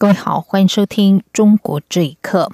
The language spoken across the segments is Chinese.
各位好，欢迎收听《中国这一刻》。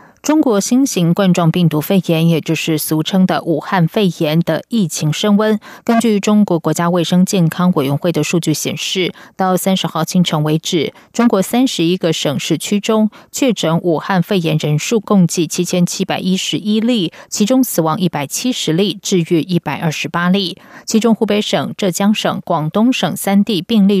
中国新型冠状病毒肺炎，也就是俗称的武汉肺炎的疫情升温。根据中国国家卫生健康委员会的数据显示，到三十号清晨为止，中国三十一个省市区中确诊武汉肺炎人数共计七千七百一十一例，其中死亡一百七十例，治愈一百二十八例。其中湖北省、浙江省、广东省三地病例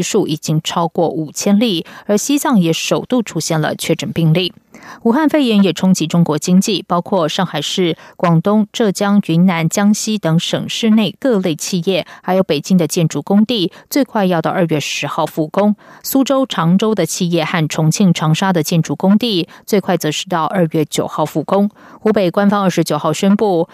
数已经超过五千例，而西藏也首度出现了确诊病例。武汉肺炎也冲击中国经济，包括上海市、广东、浙江、云南、江西等省市内各类企业，还有北京的建筑工地，最快要到二月十号复工；苏州、常州的企业和重庆、长沙的建筑工地，最快则是到二月九号复工。湖北官方二十九号宣布，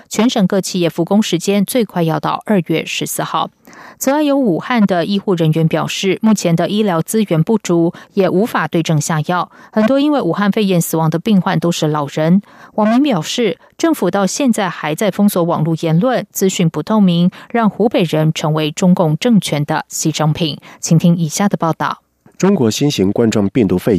全省各企业复工时间最快要到二月十四号。此外，有武汉的医护人员表示，目前的医疗资源不足，也无法对症下药。很多因为武汉肺炎死亡的病患都是老人。网民表示，政府到现在还在封锁网络言论，资讯不透明，让湖北人成为中共政权的牺牲品。请听以下的报道：中国新型冠状病毒肺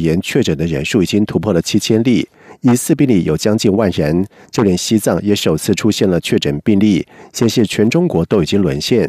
炎确诊的人数已经突破了七千例，疑似病例有将近万人，就连西藏也首次出现了确诊病例，显示全中国都已经沦陷。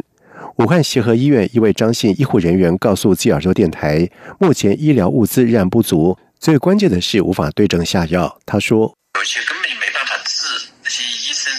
武汉协和医院一位张姓医护人员告诉吉尔州电台，目前医疗物资仍然不足，最关键的是无法对症下药。他说：“有些根本就没办法治，那些医生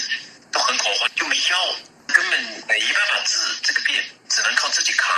都很恐慌，就没药，根本没办法治这个病，只能靠自己扛。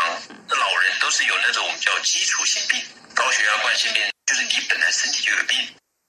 老人都是有那种叫基础性病，高血压、冠心病，就是你本来身体就有病，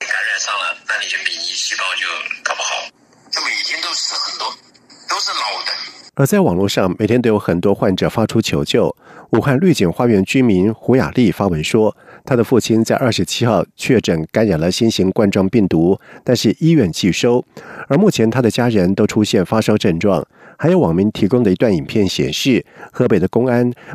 感染上了，那你就免疫细胞就搞不好，就每天都死很多，都是老的。”而在网络上，每天都有很多患者发出求救。武汉绿景花园居民胡雅丽发文说，她的父亲在二十七号确诊感染了新型冠状病毒，但是医院拒收。而目前她的家人都出现发烧症状。还有网民提供的一段影片显示，河北的公安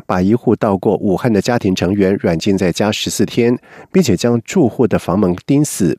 把一户到过武汉的家庭成员软禁在家十四天，并且将住户的房门钉死。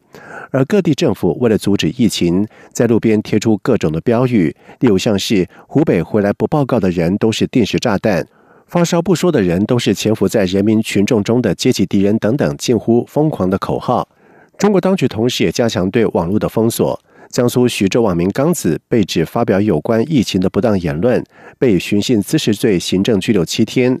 而各地政府为了阻止疫情，在路边贴出各种的标语，例如像是“湖北回来不报告的人都是定时炸弹”，“发烧不说的人都是潜伏在人民群众中的阶级敌人”等等近乎疯狂的口号。中国当局同时也加强对网络的封锁。江苏徐州网民刚子被指发表有关疫情的不当言论，被寻衅滋事罪行政拘留七天。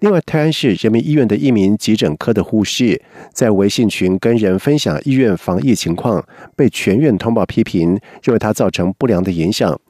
另外，泰安市人民医院的一名急诊科的护士在微信群跟人分享医院防疫情况，被全院通报批评，认为他造成不良的影响。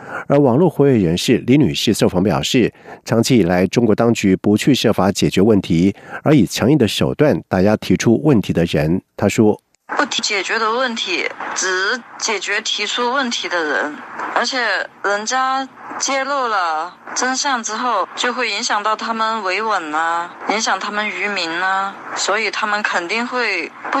而网络活跃人士李女士受访表示，长期以来中国当局不去设法解决问题，而以强硬的手段打压提出问题的人。她说。不提解决的问题，只解决提出问题的人，而且人家揭露了真相之后，就会影响到他们维稳啊，影响他们渔民啊，所以他们肯定会不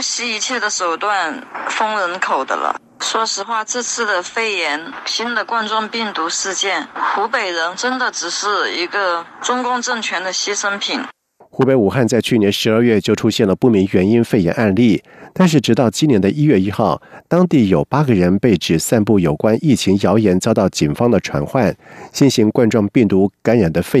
惜一切的手段封人口的了。说实话，这次的肺炎新的冠状病毒事件，湖北人真的只是一个中共政权的牺牲品。湖北武汉在去年十二月就出现了不明原因肺炎案例，但是直到今年的一月一号，当地有八个人被指散布有关疫情谣言，遭到警方的传唤，新型冠状病毒感染的肺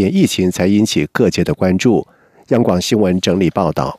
炎疫情才引起各界的关注。央广新闻整理报道。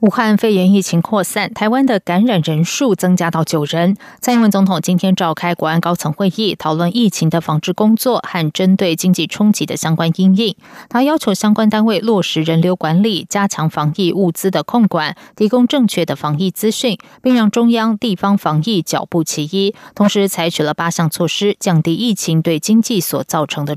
武汉肺炎疫情扩散，台湾的感染人数增加到九人。蔡英文总统今天召开国安高层会议，讨论疫情的防治工作和针对经济冲击的相关应应。他要求相关单位落实人流管理，加强防疫物资的控管，提供正确的防疫资讯，并让中央地方防疫脚步齐一。同时，采取了八项措施，降低疫情对经济所造成的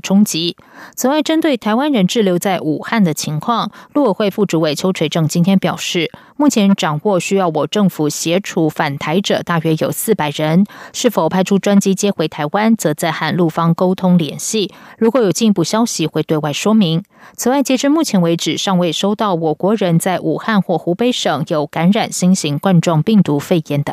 冲击。此外，针对台湾人滞留在武汉的情况，陆委会副主委邱垂正今天表示。目前掌握需要我政府协处返台者大约有四百人，是否派出专机接回台湾，则在和陆方沟通联系。如果有进一步消息，会对外说明。此外，截至目前为止，尚未收到我国人在武汉或湖北省有感染新型冠状病毒肺炎的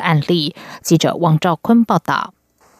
案例。记者王兆坤报道。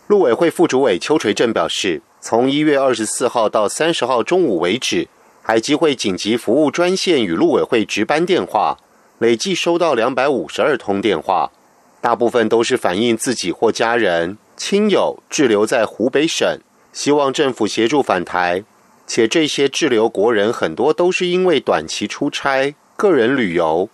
陆委会副主委邱垂正表示，从一月二十四号到三十号中午为止。海基会紧急服务专线与陆委会值班电话累计收到两百五十二通电话，大部分都是反映自己或家人、亲友滞留在湖北省，希望政府协助返台。且这些滞留国人很多都是因为短期出差、个人旅游、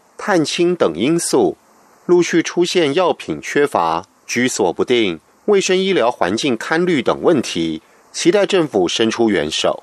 探亲等因素，陆续出现药品缺乏、居所不定、卫生医疗环境堪虑等问题，期待政府伸出援手。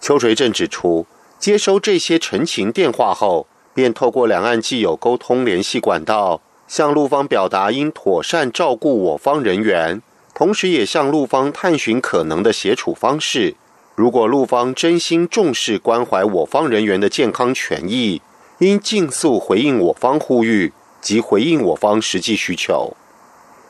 邱垂正指出，接收这些陈情电话后，便透过两岸既有沟通联系管道，向陆方表达应妥善照顾我方人员，同时也向陆方探寻可能的协处方式。如果陆方真心重视关怀我方人员的健康权益，应尽速回应我方呼吁及回应我方实际需求。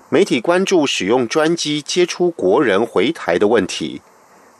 媒体关注使用专机接出国人回台的问题，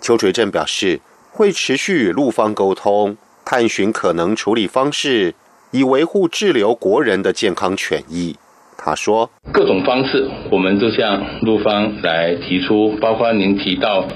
邱垂正表示。会持续与陆方沟通，探寻可能处理方式，以维护滞留国人的健康权益。他说：“各种方式，我们都向陆方来提出，包括您提到，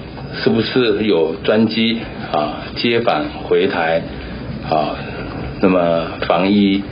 是不是有专机啊接返回台啊？那么防疫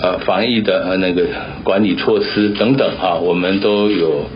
呃防疫的那个管理措施等等啊，我们都有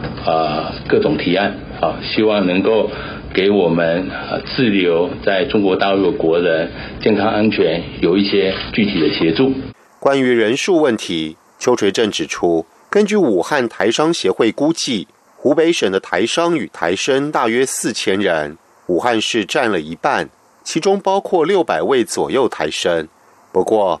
啊各种提案啊，希望能够。”给我们呃滞留在中国大陆的国人健康安全有一些具体的协助。关于人数问题，邱垂正指出，根据武汉台商协会估计，湖北省的台商与台生大约四千人，武汉市占了一半，其中包括六百位左右台生。不过，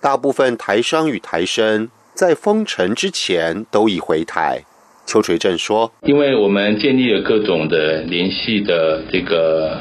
大部分台商与台生在封城之前都已回台。邱垂正说：“因为我们建立了各种的联系的这个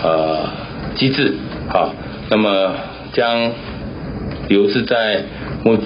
呃机制，好，那么将留置在目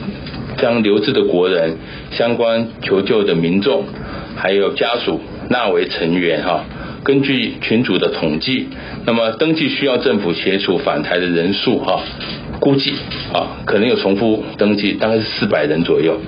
将留置的国人、相关求救的民众，还有家属纳为成员哈。根据群组的统计，那么登记需要政府协助返台的人数哈，估计啊可能有重复登记，大概是四百人左右。”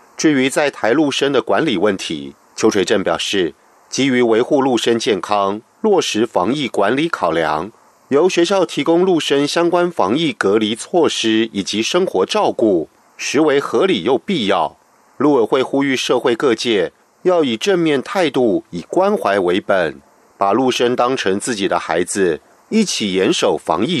至于在台陆生的管理问题，邱垂正表示，基于维护陆生健康、落实防疫管理考量，由学校提供陆生相关防疫隔离措施以及生活照顾，实为合理又必要。陆委会呼吁社会各界要以正面态度，以关怀为本，把陆生当成自己的孩子，一起严守防疫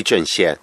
阵线。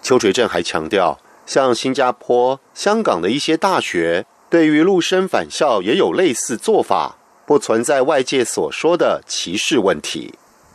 邱垂正还强调，像新加坡、香港的一些大学。对于陆生返校也有类似做法，不存在外界所说的歧视问题。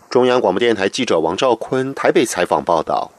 中央广播电台记者王兆坤台北采访报道：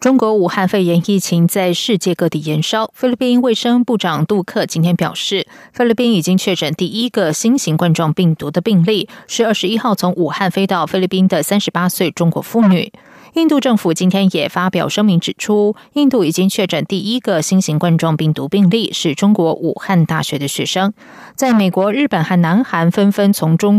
中国武汉肺炎疫情在世界各地延烧。菲律宾卫生部长杜克今天表示，菲律宾已经确诊第一个新型冠状病毒的病例，是二十一号从武汉飞到菲律宾的三十八岁中国妇女。印度政府今天也发表声明，指出印度已经确诊第一个新型冠状病毒病例，是中国武汉大学的学生。在美国、日本和南韩纷纷从中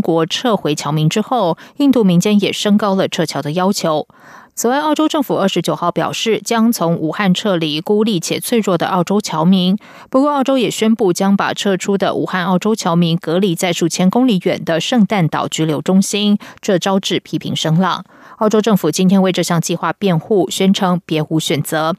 国撤回侨民之后，印度民间也升高了撤侨的要求。此外，澳洲政府二十九号表示，将从武汉撤离孤立且脆弱的澳洲侨民。不过，澳洲也宣布将把撤出的武汉澳洲侨民隔离在数千公里远的圣诞岛拘留中心，这招致批评声浪。澳洲政府今天为这项计划辩护，宣称别无选择。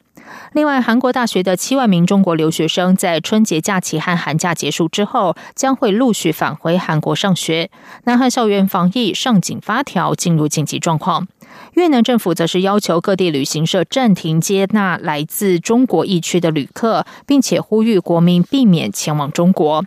另外，韩国大学的七万名中国留学生在春节假期和寒假结束之后，将会陆续返回韩国上学。南韩校园防疫上紧发条，进入紧急状况。越南政府则是要求各地旅行社暂停接纳来自中国疫区的旅客，并且呼吁国民避免前往中国。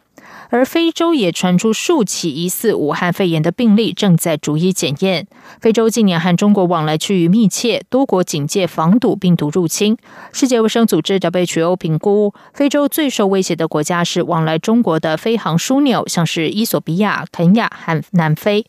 而非洲也传出数起疑似武汉肺炎的病例，正在逐一检验。非洲近年和中国往来趋于密切，多国警戒防堵病毒入侵。世界卫生组织 WHO 评估，非洲最受威胁的国家是往来中国的飞航枢纽，像是伊索比亚、肯亚和南非。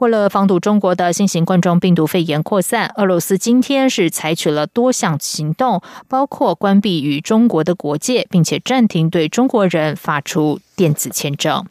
为了防堵中国的新型冠状病毒肺炎扩散，俄罗斯今天是采取了多项行动，包括关闭与中国的国界，并且暂停对中国人发出电子签证。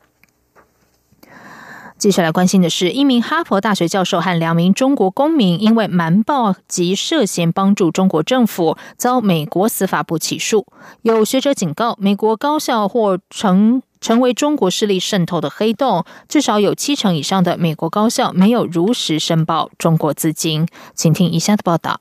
接下来关心的是，一名哈佛大学教授和两名中国公民因为瞒报及涉嫌帮助中国政府，遭美国司法部起诉。有学者警告，美国高校或成。成为中国势力渗透的黑洞，至少有七成以上的美国高校没有如实申报中国资金。请听以下的报道：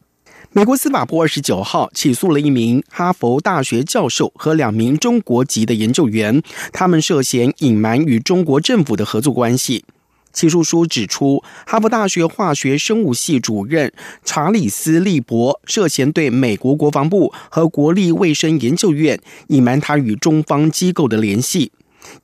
美国司法部二十九号起诉了一名哈佛大学教授和两名中国籍的研究员，他们涉嫌隐瞒与中国政府的合作关系。起诉书指出，哈佛大学化学生物系主任查理斯·利伯涉嫌对美国国防部和国立卫生研究院隐瞒他与中方机构的联系。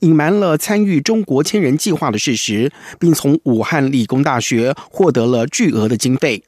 隐瞒了参与中国千人计划的事实，并从武汉理工大学获得了巨额的经费。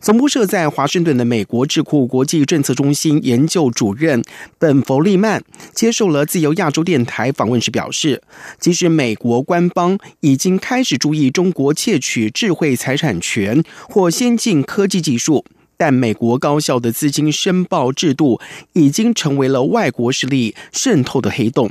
总部设在华盛顿的美国智库国际政策中心研究主任本·弗利曼接受了自由亚洲电台访问时表示，即使美国官方已经开始注意中国窃取智慧财产权或先进科技技术，但美国高校的资金申报制度已经成为了外国势力渗透的黑洞。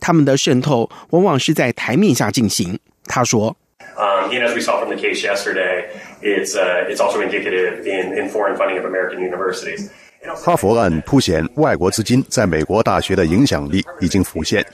他们的渗透往往是在台面下进行，他说。Um, and as we saw from the case yesterday, it's uh, it's also indicative in in foreign funding of American universities. 哈佛案凸显外国资金在美国大学的影响力已经浮现，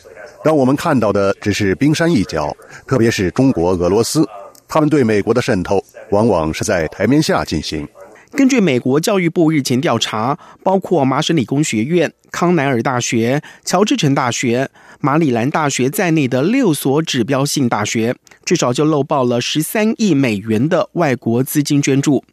让我们看到的只是冰山一角，特别是中国、俄罗斯，他们对美国的渗透往往是在台面下进行。根据美国教育部日前调查，包括麻省理工学院、康奈尔大学、乔治城大学、马里兰大学在内的六所指标性大学，至少就漏报了十三亿美元的外国资金捐助。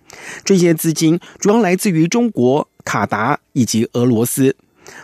这些资金主要来自于中国、卡达以及俄罗斯。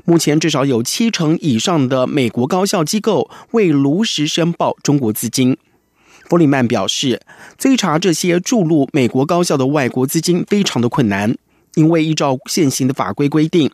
目前至少有七成以上的美国高校机构未如实申报中国资金。弗里曼表示，追查这些注入美国高校的外国资金非常的困难，因为依照现行的法规规定，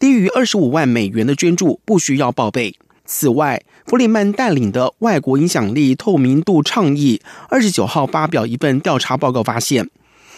低于二十五万美元的捐助不需要报备。此外，弗里曼带领的外国影响力透明度倡议二十九号发表一份调查报告，发现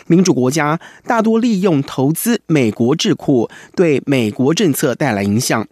民主国家大多利用投资美国智库对美国政策带来影响。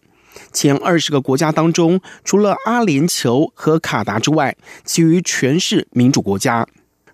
前二十个国家当中，除了阿联酋和卡达之外，其余全是民主国家。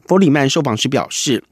弗里曼受访时表示，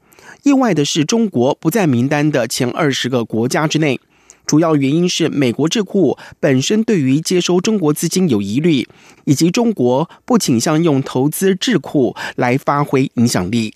意外的是，中国不在名单的前二十个国家之内。主要原因是美国智库本身对于接收中国资金有疑虑，以及中国不倾向用投资智库来发挥影响力。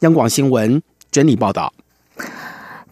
央广新闻整理报道。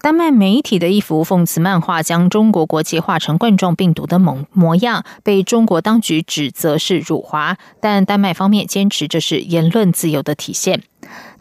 丹麦媒体的一幅讽刺漫画，将中国国旗画成冠状病毒的模模样，被中国当局指责是辱华，但丹麦方面坚持这是言论自由的体现。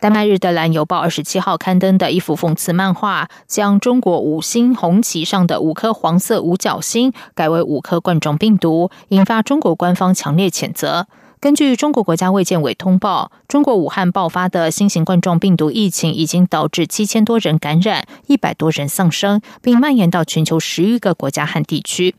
丹麦日德兰邮报二十七号刊登的一幅讽刺漫画，将中国五星红旗上的五颗黄色五角星改为五颗冠状病毒，引发中国官方强烈谴责。根据中国国家卫健委通报，中国武汉爆发的新型冠状病毒疫情已经导致七千多人感染，一百多人丧生，并蔓延到全球十余个国家和地区。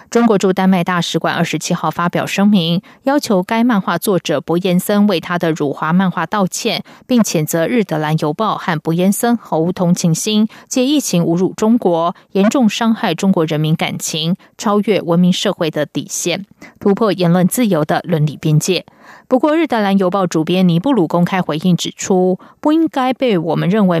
中国驻丹麦大使馆二十七号发表声明，要求该漫画作者博彦森为他的辱华漫画道歉，并谴责日德兰邮报和博彦森毫无同情心，借疫情侮辱中国，严重伤害中国人民感情，超越文明社会的底线，突破言论自由的伦理边界。不过，日德兰邮报主编尼布鲁公开回应指出，不应该被我们认为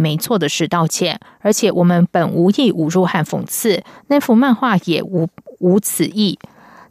没错的事道歉，而且我们本无意侮辱和讽刺，那幅漫画也无。无此意。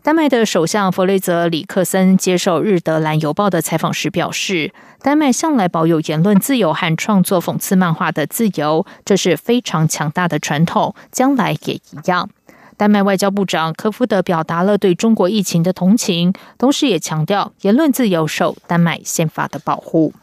丹麦的首相弗雷泽里克森接受日德兰邮报的采访时表示，丹麦向来保有言论自由和创作讽刺漫画的自由，这是非常强大的传统，将来也一样。丹麦外交部长科夫德表达了对中国疫情的同情，同时也强调言论自由受丹麦宪法的保护。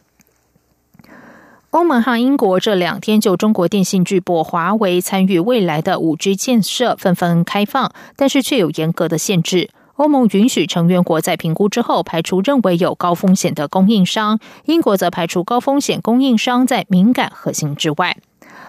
欧盟和英国这两天就中国电信巨擘华为参与未来的五 G 建设纷纷开放，但是却有严格的限制。欧盟允许成员国在评估之后排除认为有高风险的供应商，英国则排除高风险供应商在敏感核心之外。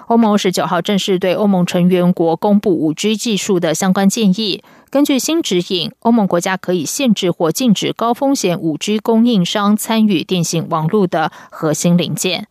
欧盟十九号正式对欧盟成员国公布五 G 技术的相关建议。根据新指引，欧盟国家可以限制或禁止高风险五 G 供应商参与电信网络的核心零件。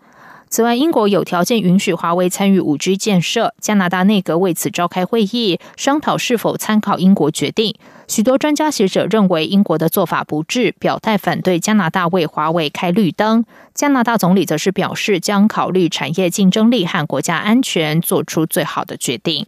此外，英国有条件允许华为参与五 G 建设。加拿大内阁为此召开会议，商讨是否参考英国决定。许多专家学者认为英国的做法不智，表态反对加拿大为华为开绿灯。加拿大总理则是表示，将考虑产业竞争力和国家安全，做出最好的决定。